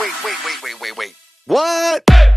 wait, wait, wait, wait, wait, wait. What?